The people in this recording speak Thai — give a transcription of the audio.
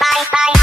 bye, bye.